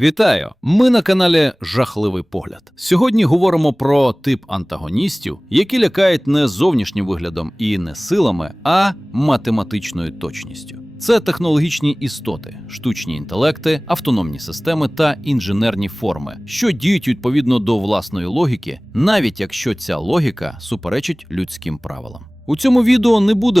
Вітаю! Ми на каналі Жахливий погляд. Сьогодні говоримо про тип антагоністів, які лякають не зовнішнім виглядом і не силами, а математичною точністю. Це технологічні істоти, штучні інтелекти, автономні системи та інженерні форми, що діють відповідно до власної логіки, навіть якщо ця логіка суперечить людським правилам. У цьому відео не буде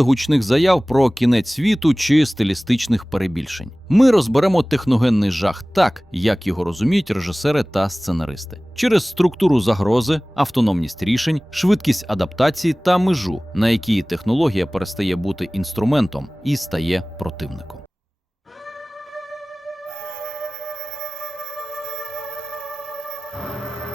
гучних заяв про кінець світу чи стилістичних перебільшень. Ми розберемо техногенний жах так, як його розуміють режисери та сценаристи, через структуру загрози, автономність рішень, швидкість адаптації та межу, на якій технологія перестає бути інструментом і стає противником.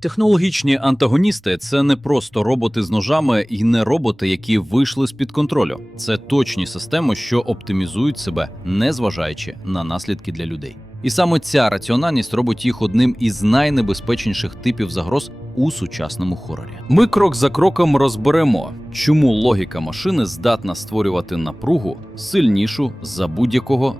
Технологічні антагоністи це не просто роботи з ножами і не роботи, які вийшли з під контролю. Це точні системи, що оптимізують себе, не зважаючи на наслідки для людей. І саме ця раціональність робить їх одним із найнебезпечніших типів загроз у сучасному хорорі. Ми крок за кроком розберемо, чому логіка машини здатна створювати напругу сильнішу за будь-якого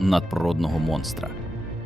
надприродного монстра.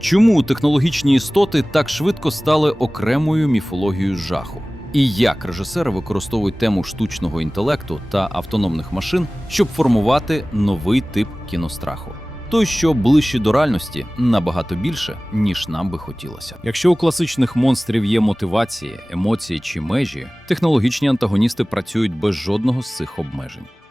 Чому технологічні істоти так швидко стали окремою міфологією жаху? І як режисери використовують тему штучного інтелекту та автономних машин, щоб формувати новий тип кіностраху? Той, що ближче до реальності, набагато більше, ніж нам би хотілося. Якщо у класичних монстрів є мотивації, емоції чи межі, технологічні антагоністи працюють без жодного з цих обмежень.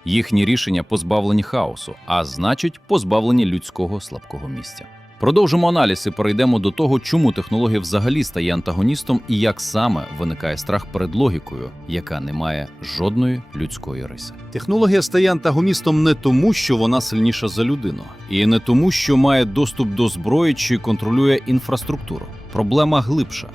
Їхні рішення позбавлені хаосу, а значить, позбавлені людського слабкого місця. Продовжимо аналіз і перейдемо до того, чому технологія взагалі стає антагоністом і як саме виникає страх перед логікою, яка не має жодної людської риси. Технологія стає антагоністом не тому, що вона сильніша за людину, і не тому, що має доступ до зброї чи контролює інфраструктуру. Проблема глибша.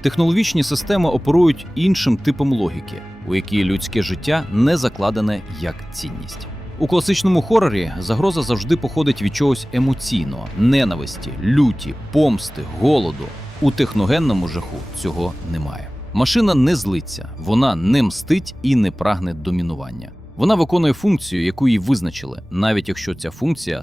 Технологічні системи оперують іншим типом логіки, у якій людське життя не закладене як цінність. У класичному хорорі загроза завжди походить від чогось емоційного, ненависті, люті, помсти, голоду. У техногенному жаху цього немає. Машина не злиться, вона не мстить і не прагне домінування. Вона виконує функцію, яку їй визначили, навіть якщо ця функція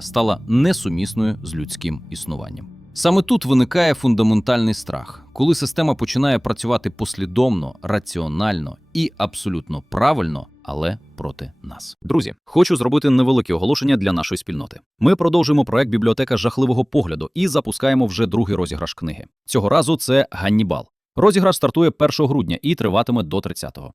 стала несумісною з людським існуванням. Саме тут виникає фундаментальний страх, коли система починає працювати послідовно, раціонально і абсолютно правильно, але проти нас. Друзі, хочу зробити невелике оголошення для нашої спільноти. Ми продовжуємо проект бібліотека жахливого погляду і запускаємо вже другий розіграш книги. Цього разу це Ганнібал. Розіграш стартує 1 грудня і триватиме до 30-го.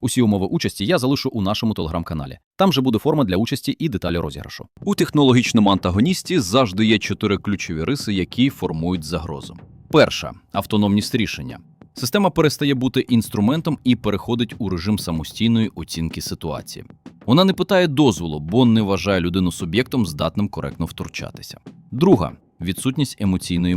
Усі умови участі я залишу у нашому телеграм-каналі. Там же буде форма для участі і деталі розіграшу. У технологічному антагоністі завжди є чотири ключові риси, які формують загрозу. Перша автономність рішення. Система перестає бути інструментом і переходить у режим самостійної оцінки ситуації. Вона не питає дозволу, бо не вважає людину суб'єктом, здатним коректно втручатися. Друга відсутність емоційної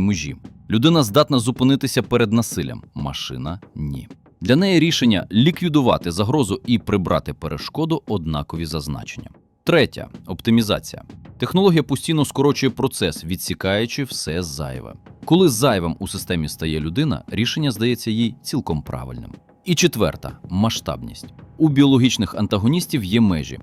межі. Людина здатна зупинитися перед насиллям, машина ні. Для неї рішення ліквідувати загрозу і прибрати перешкоду однакові за значенням. Третя оптимізація. Технологія постійно скорочує процес, відсікаючи все зайве. Коли зайвим у системі стає людина, рішення здається їй цілком правильним. І четверта масштабність. У біологічних антагоністів є межі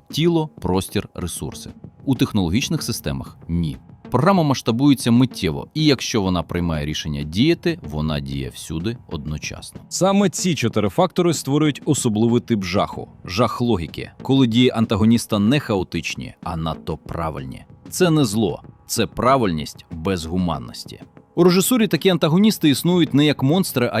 тіло, простір, ресурси. У технологічних системах ні. Програма масштабується миттєво, і якщо вона приймає рішення діяти, вона діє всюди одночасно. Саме ці чотири фактори створюють особливий тип жаху жах логіки, коли дії антагоніста не хаотичні, а надто правильні. Це не зло, це правильність без гуманності. У режисурі такі антагоністи існують не як монстри, а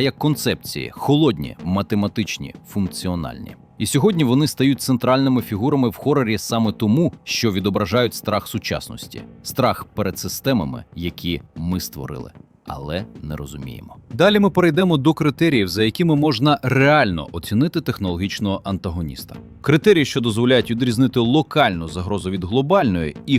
як концепції холодні, математичні, функціональні. І сьогодні вони стають центральними фігурами в хорорі саме тому, що відображають страх сучасності, страх перед системами, які ми створили, але не розуміємо. Далі ми перейдемо до критеріїв, за якими можна реально оцінити технологічного антагоніста. Критерії, що дозволяють відрізнити локальну загрозу від глобальної і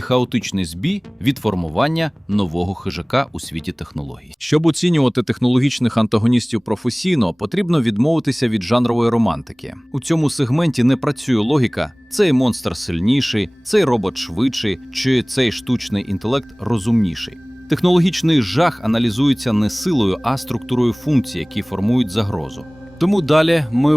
хаотичний збій від формування нового хижака у світі технологій. Щоб оцінювати технологічних антагоністів професійно, потрібно відмовитися від жанрової романтики. У цьому сегменті не працює логіка. Цей монстр сильніший, цей робот швидший, чи цей штучний інтелект розумніший. Технологічний жах аналізується не силою, а структурою функцій, які формують загрозу. Тому далі ми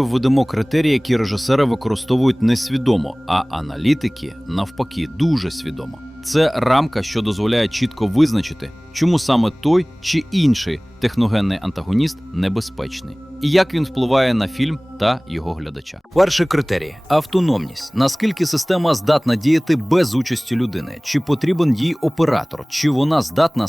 введемо критерії, які режисери використовують несвідомо, а аналітики навпаки дуже свідомо. Це рамка, що дозволяє чітко визначити, чому саме той чи інший техногенний антагоніст небезпечний, і як він впливає на фільм та його глядача. Перший критерій автономність. Наскільки система здатна діяти без участі людини? Чи потрібен їй оператор? Чи вона здатна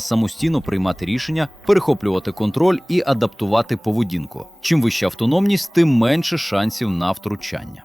самостійно приймати рішення, перехоплювати контроль і адаптувати поведінку? Чим вища автономність, тим менше шансів на втручання.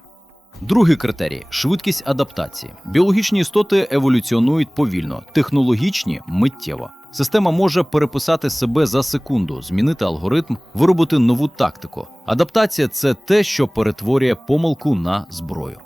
Другий критерій швидкість адаптації. Біологічні істоти еволюціонують повільно, технологічні миттєво. Система може переписати себе за секунду, змінити алгоритм, виробити нову тактику. Адаптація це те, що перетворює помилку на зброю.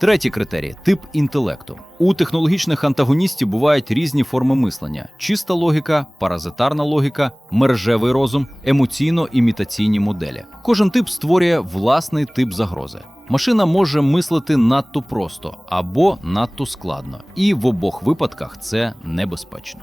Третій критерій тип інтелекту. У технологічних антагоністів бувають різні форми мислення: чиста логіка, паразитарна логіка, мережевий розум, емоційно-імітаційні моделі. Кожен тип створює власний тип загрози. Машина може мислити надто просто або надто складно, і в обох випадках це небезпечно.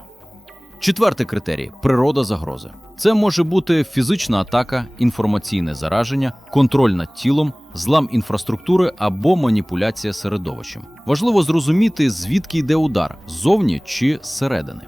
Четвертий критерій природа загрози. Це може бути фізична атака, інформаційне зараження, контроль над тілом, злам інфраструктури або маніпуляція середовищем. Важливо зрозуміти, звідки йде удар ззовні чи зсередини.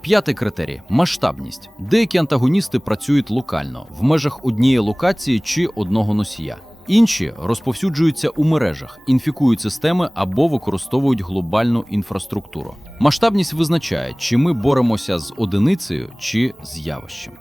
П'ятий критерій масштабність. Деякі антагоністи працюють локально в межах однієї локації чи одного носія. Інші розповсюджуються у мережах, інфікують системи або використовують глобальну інфраструктуру. Масштабність визначає, чи ми боремося з одиницею чи з явищем.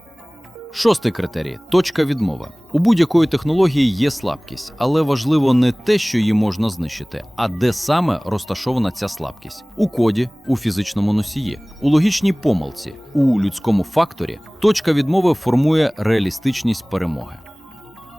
Шостий критерій точка відмови. У будь-якої технології є слабкість, але важливо не те, що її можна знищити, а де саме розташована ця слабкість у коді, у фізичному носії, у логічній помилці, у людському факторі. Точка відмови формує реалістичність перемоги.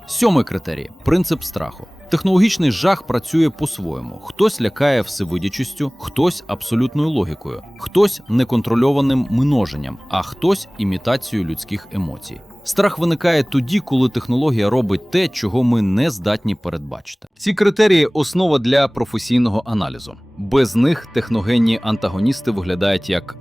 Сьомий критерій принцип страху. Технологічний жах працює по-своєму. Хтось лякає всевидячістю, хтось абсолютною логікою, хтось неконтрольованим множенням, а хтось імітацією людських емоцій. Страх виникає тоді, коли технологія робить те, чого ми не здатні передбачити. Ці критерії основа для професійного аналізу. Без них техногенні антагоністи виглядають як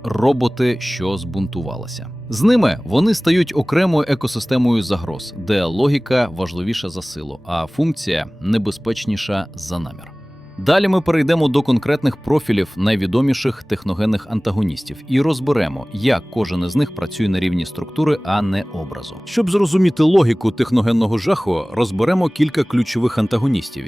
роботи, що збунтувалися. З ними вони стають окремою екосистемою загроз, де логіка важливіша за силу, а функція небезпечніша за намір. Далі ми перейдемо до конкретних профілів найвідоміших техногенних антагоністів і розберемо, як кожен із них працює на рівні структури, а не образу. Щоб зрозуміти логіку техногенного жаху, розберемо кілька ключових антагоністів,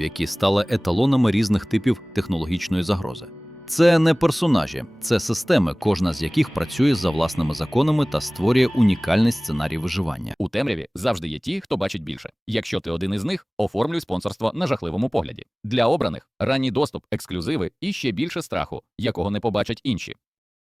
які стали еталонами різних типів технологічної загрози. Це не персонажі, це системи, кожна з яких працює за власними законами та створює унікальний сценарій виживання. У темряві завжди є ті, хто бачить більше. Якщо ти один із них, оформлюй спонсорство на жахливому погляді. Для обраних ранній доступ, ексклюзиви і ще більше страху, якого не побачать інші.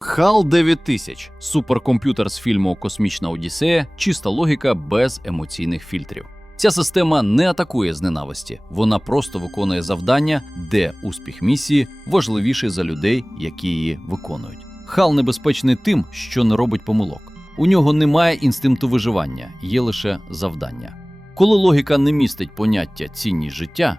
HAL 9000 – суперкомп'ютер з фільму Космічна Одіссея, чиста логіка без емоційних фільтрів. Ця система не атакує з ненависті, вона просто виконує завдання, де успіх місії важливіший за людей, які її виконують. Хал небезпечний тим, що не робить помилок. У нього немає інстинкту виживання, є лише завдання. Коли логіка не містить поняття цінність життя,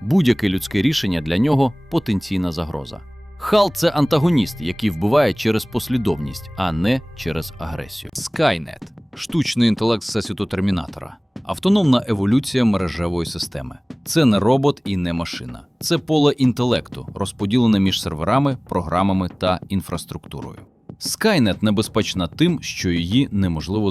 будь-яке людське рішення для нього потенційна загроза. Хал це антагоніст, який вбиває через послідовність, а не через агресію. Skynet – штучний інтелект всесвіту термінатора, автономна еволюція мережевої системи. Це не робот і не машина. Це поле інтелекту, розподілене між серверами, програмами та інфраструктурою. Skynet небезпечна тим, що її неможливо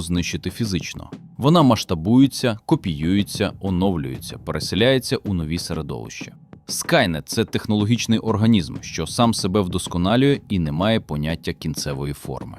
знищити фізично. Вона масштабується, копіюється, оновлюється, переселяється у нові середовища. Skynet – це технологічний організм, що сам себе вдосконалює і не має поняття кінцевої форми.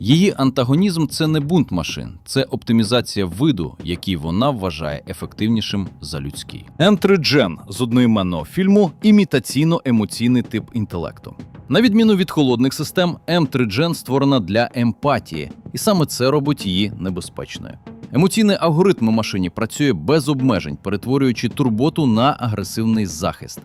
Її антагонізм це не бунт машин, це оптимізація виду, який вона вважає ефективнішим за людський. М3Gen з одноіменного фільму імітаційно-емоційний тип інтелекту. На відміну від холодних систем, М3Gen створена для емпатії, і саме це робить її небезпечною. Емоційний алгоритм у машині працює без обмежень, перетворюючи турботу на агресивний захист.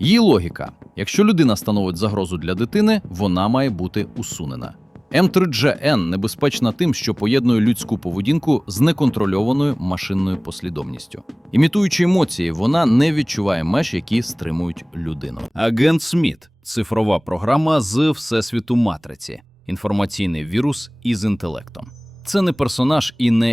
Її логіка: якщо людина становить загрозу для дитини, вона має бути усунена. М3GN небезпечна тим, що поєднує людську поведінку з неконтрольованою машинною послідовністю. Імітуючи емоції, вона не відчуває меж, які стримують людину. Агент Сміт цифрова програма з всесвіту матриці, інформаційний вірус із інтелектом. Це не персонаж і не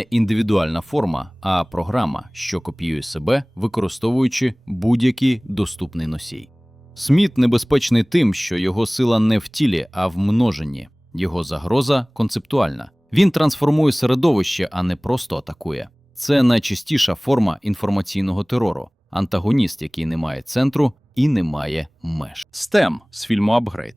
індивідуальна форма, а програма, що копіює себе, використовуючи будь-який доступний носій. Сміт небезпечний тим, що його сила не в тілі, а в множенні. Його загроза концептуальна. Він трансформує середовище, а не просто атакує. Це найчастіша форма інформаційного терору, антагоніст, який не має центру і не має меж. STEM з фільму Апгрейд.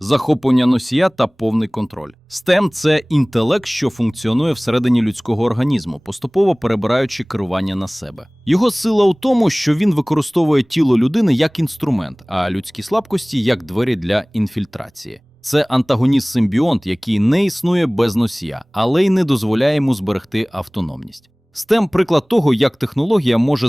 Захоплення носія та повний контроль. STEM – це інтелект, що функціонує всередині людського організму, поступово перебираючи керування на себе. Його сила у тому, що він використовує тіло людини як інструмент, а людські слабкості як двері для інфільтрації. Це антагоніст симбіонт, який не існує без носія, але й не дозволяє йому зберегти автономність. STEM – приклад того, як технологія може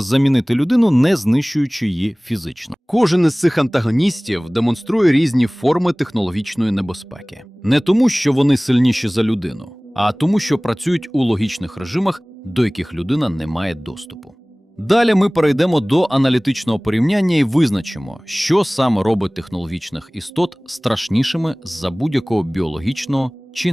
замінити людину, не знищуючи її фізично. Кожен із цих антагоністів демонструє різні форми технологічної небезпеки. Не тому, що вони сильніші за людину, а тому, що працюють у логічних режимах, до яких людина не має доступу. Далі ми перейдемо до аналітичного порівняння і визначимо, що саме робить технологічних істот страшнішими за будь-якого біологічного чи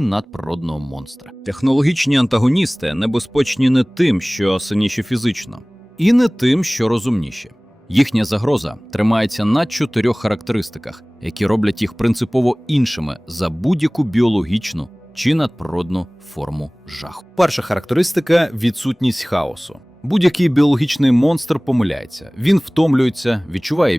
надприродного монстра. Технологічні антагоністи небезпечні не тим, що сильніші фізично, і не тим, що розумніші. Їхня загроза тримається на чотирьох характеристиках, які роблять їх принципово іншими за будь-яку біологічну чи надприродну форму жаху. Перша характеристика відсутність хаосу. Будь-який біологічний монстр помиляється. Він втомлюється, відчуває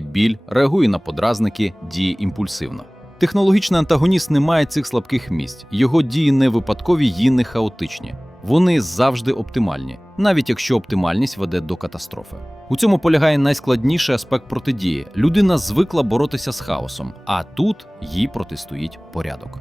біль, реагує на подразники, діє імпульсивно. Технологічний антагоніст не має цих слабких місць. Його дії не випадкові і не хаотичні. Вони завжди оптимальні, навіть якщо оптимальність веде до катастрофи. У цьому полягає найскладніший аспект протидії. Людина звикла боротися з хаосом, а тут їй протистоїть порядок.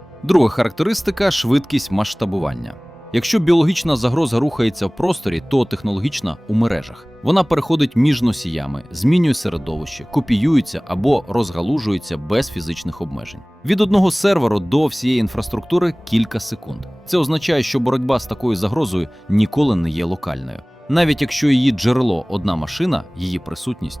Друга характеристика швидкість масштабування. Якщо біологічна загроза рухається в просторі, то технологічна у мережах. Вона переходить між носіями, змінює середовище, копіюється або розгалужується без фізичних обмежень. Від одного серверу до всієї інфраструктури кілька секунд. Це означає, що боротьба з такою загрозою ніколи не є локальною. Навіть якщо її джерело одна машина, її присутність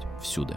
всюди.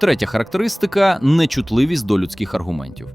Третя характеристика нечутливість до людських аргументів.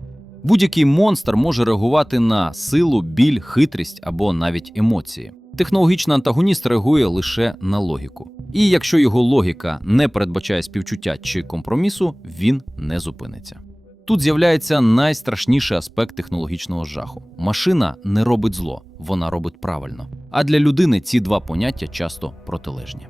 Будь-який монстр може реагувати на силу, біль, хитрість або навіть емоції. Технологічний антагоніст реагує лише на логіку. І якщо його логіка не передбачає співчуття чи компромісу, він не зупиниться. Тут з'являється найстрашніший аспект технологічного жаху. Машина не робить зло, вона робить правильно. А для людини ці два поняття часто протилежні.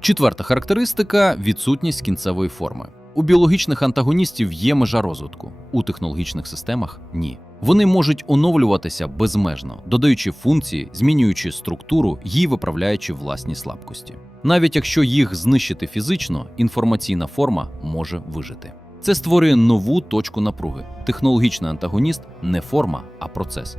Четверта характеристика відсутність кінцевої форми. У біологічних антагоністів є межа розвитку, у технологічних системах ні. Вони можуть оновлюватися безмежно, додаючи функції, змінюючи структуру і виправляючи власні слабкості. Навіть якщо їх знищити фізично, інформаційна форма може вижити. Це створює нову точку напруги. Технологічний антагоніст не форма, а процес.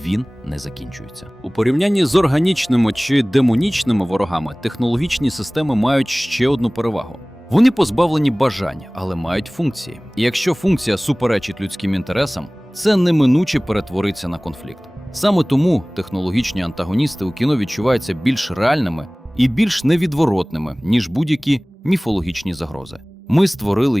Він не закінчується. У порівнянні з органічними чи демонічними ворогами технологічні системи мають ще одну перевагу. Вони позбавлені бажань, але мають функції. І якщо функція суперечить людським інтересам, це неминуче перетвориться на конфлікт. Саме тому технологічні антагоністи у кіно відчуваються більш реальними і більш невідворотними, ніж будь-які міфологічні загрози. Ми створили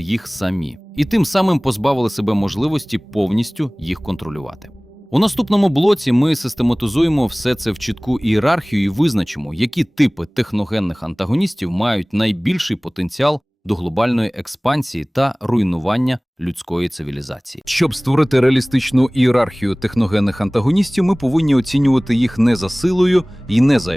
їх самі і тим самим позбавили себе можливості повністю їх контролювати. У наступному блоці ми систематизуємо все це в чітку ієрархію і визначимо, які типи техногенних антагоністів мають найбільший потенціал до глобальної експансії та руйнування людської цивілізації. Щоб створити реалістичну ієрархію техногенних антагоністів, ми повинні оцінювати їх не за силою і не за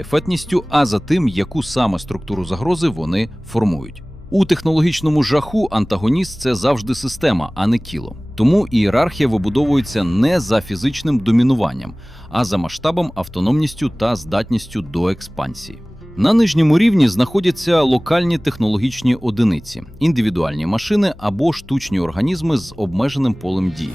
ефектністю, а за тим, яку саме структуру загрози вони формують. У технологічному жаху антагоніст це завжди система, а не тіло. Тому ієрархія вибудовується не за фізичним домінуванням, а за масштабом, автономністю та здатністю до експансії. На нижньому рівні знаходяться локальні технологічні одиниці, індивідуальні машини або штучні організми з обмеженим полем дії.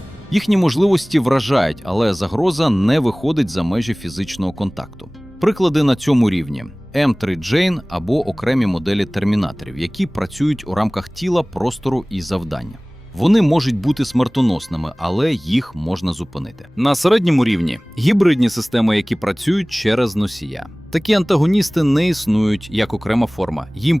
Їхні можливості вражають, але загроза не виходить за межі фізичного контакту. Приклади на цьому рівні М3 Джейн або окремі моделі термінаторів, які працюють у рамках тіла, простору і завдання. Вони можуть бути смертоносними, але їх можна зупинити. На середньому рівні гібридні системи, які працюють через носія. Такі антагоністи не існують як окрема форма. Їм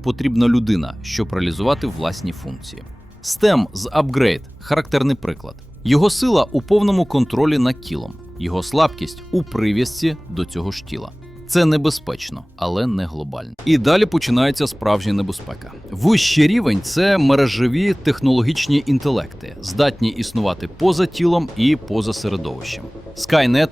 потрібна людина, щоб реалізувати власні функції. STEM з Upgrade – характерний приклад. Його сила у повному контролі над тілом, його слабкість у прив'язці до цього ж тіла. Це небезпечно, але не глобально. І далі починається справжня небезпека. Вищий рівень це мережеві технологічні інтелекти, здатні існувати поза тілом і поза середовищем. Skynet,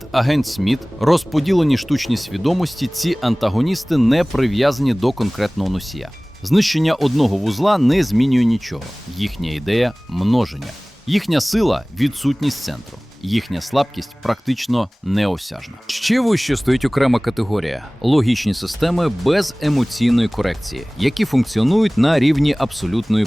агент Сміт, розподілені штучні свідомості. Ці антагоністи не прив'язані до конкретного носія. Знищення одного вузла не змінює нічого. Їхня ідея множення. Їхня сила відсутність центру. Їхня слабкість практично неосяжна. Ще вище стоїть окрема категорія логічні системи без емоційної корекції, які функціонують на рівні абсолютної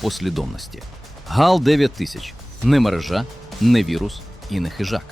послідовності. ГАЛ 9000 не мережа, не вірус і не хижак.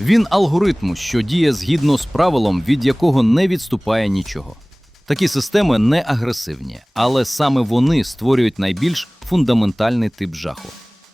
Він алгоритм, що діє згідно з правилом, від якого не відступає нічого. Такі системи не агресивні, але саме вони створюють найбільш фундаментальний тип жаху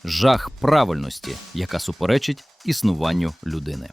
жах правильності, яка суперечить існуванню людини.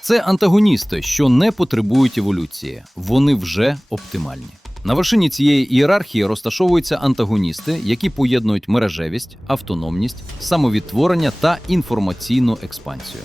Це антагоністи, що не потребують еволюції, вони вже оптимальні. На вершині цієї ієрархії розташовуються антагоністи, які поєднують мережевість, автономність, самовідтворення та інформаційну експансію.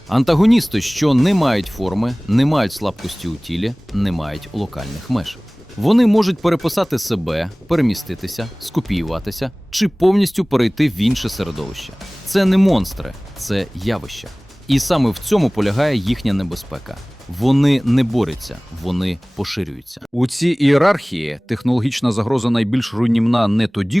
Антагоністи, що не мають форми, не мають слабкості у тілі, не мають локальних меж. Вони можуть переписати себе, переміститися, скопіюватися чи повністю перейти в інше середовище. Це не монстри, це явища. І саме в цьому полягає їхня небезпека. Вони не борються, вони поширюються. У цій ієрархії технологічна загроза найбільш руйнівна не тоді,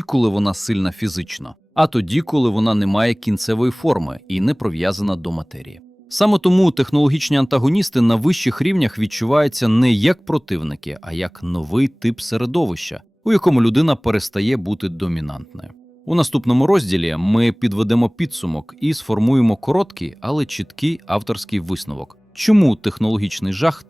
коли вона сильна фізично, а тоді, коли вона не має кінцевої форми і не прив'язана до матерії. Саме тому технологічні антагоністи на вищих рівнях відчуваються не як противники, а як новий тип середовища, у якому людина перестає бути домінантною. У наступному розділі ми підведемо підсумок і сформуємо короткий, але чіткий авторський висновок. Чому технологічний жах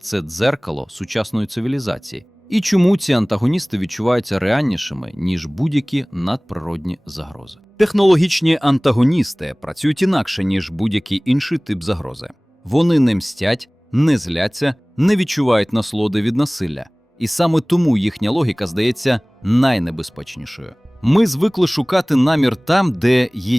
це дзеркало сучасної цивілізації, і чому ці антагоністи відчуваються реальнішими ніж будь-які надприродні загрози? Технологічні антагоністи працюють інакше ніж будь-який інший тип загрози. Вони не мстять, не зляться, не відчувають насолоди від насилля, і саме тому їхня логіка здається найнебезпечнішою. Ми звикли шукати намір там, де є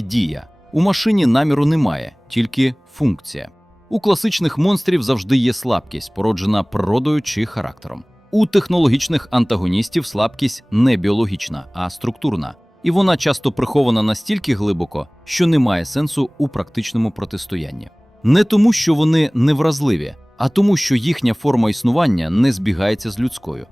дія. У машині наміру немає, тільки функція. У класичних монстрів завжди є слабкість, породжена природою чи характером. У технологічних антагоністів слабкість не біологічна, а структурна, і вона часто прихована настільки глибоко, що не має сенсу у практичному протистоянні. Не тому, що вони невразливі, а тому, що їхня форма існування не збігається з людською.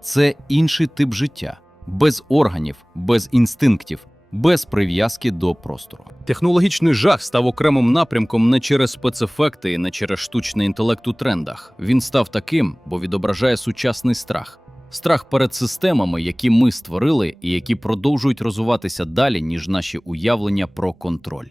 Це інший тип життя, без органів, без інстинктів, без прив'язки до простору. Технологічний жах став окремим напрямком не через спецефекти, не через штучний інтелект у трендах. Він став таким, бо відображає сучасний страх. Страх перед системами, які ми створили і які продовжують розвиватися далі, ніж наші уявлення про контроль.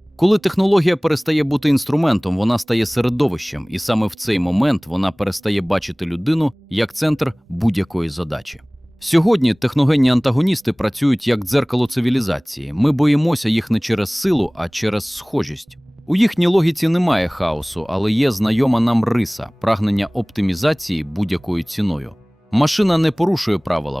Коли технологія перестає бути інструментом, вона стає середовищем, і саме в цей момент вона перестає бачити людину як центр будь-якої задачі. Сьогодні техногенні антагоністи працюють як дзеркало цивілізації. Ми боїмося їх не через силу, а через схожість. У їхній логіці немає хаосу, але є знайома нам риса, прагнення оптимізації будь-якою ціною. Машина не порушує правила,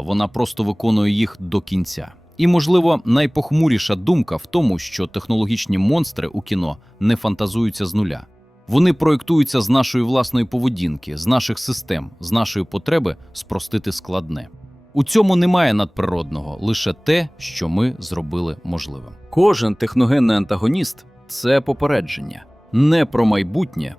вона просто виконує їх до кінця. І, можливо, найпохмуріша думка в тому, що технологічні монстри у кіно не фантазуються з нуля. Вони проєктуються з нашої власної поведінки, з наших систем, з нашої потреби спростити складне. У цьому немає надприродного, лише те, що ми зробили можливим. Кожен техногенний антагоніст це попередження не про майбутнє,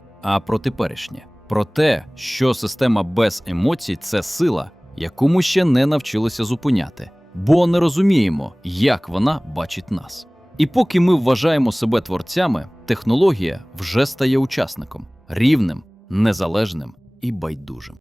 а про теперішнє. Про те, що система без емоцій це сила, яку ми ще не навчилися зупиняти, бо не розуміємо, як вона бачить нас. І поки ми вважаємо себе творцями, технологія вже стає учасником рівним, незалежним і байдужим.